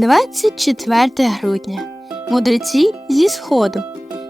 24 грудня. Мудреці зі Сходу.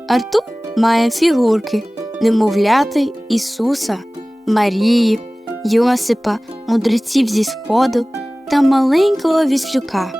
Артур має фігурки немовляти Ісуса, Марії, Йосипа, мудреців зі Сходу та маленького віслюка.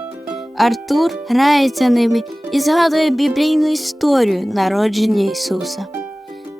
Артур грається ними і згадує біблійну історію народження Ісуса.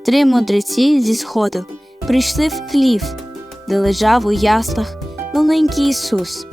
Три мудреці зі Сходу прийшли в хлів, де лежав у яслах маленький Ісус.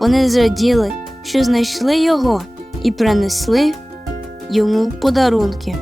Вони зраділи, що знайшли його і принесли йому подарунки.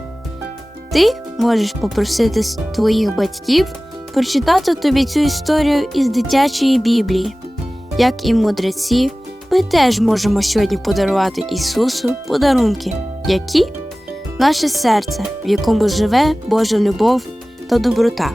Ти можеш попросити твоїх батьків прочитати тобі цю історію із дитячої Біблії. Як і мудреці, ми теж можемо сьогодні подарувати Ісусу подарунки, які наше серце, в якому живе Божа любов та доброта.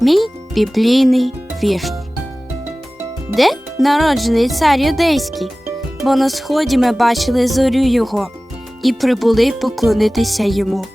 Мій біблійний вірш. Де народжений цар юдейський? Бо на сході ми бачили зорю його і прибули поклонитися йому.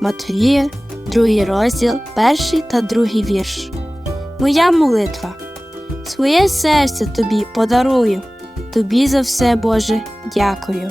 Матвія, другий розділ, перший та другий вірш. Моя молитва. Своє серце тобі подарую. Тобі за все, Боже, дякую.